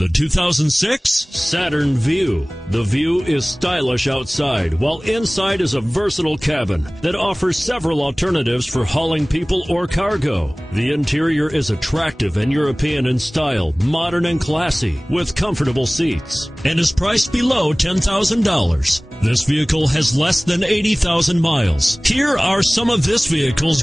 The 2006 Saturn Vue. The Vue is stylish outside, while inside is a versatile cabin that offers several alternatives for hauling people or cargo. The interior is attractive and European in style, modern and classy, with comfortable seats, and is priced below $10,000. This vehicle has less than 80,000 miles. Here are some of this vehicle's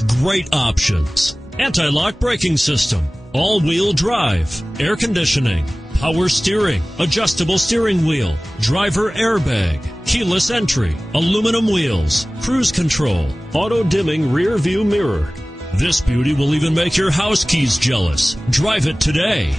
great options. Anti-lock braking system, all-wheel drive, air conditioning, power steering, adjustable steering wheel, driver airbag, keyless entry, aluminum wheels, cruise control, auto dimming rear view mirror. This beauty will even make your house keys jealous. Drive it today.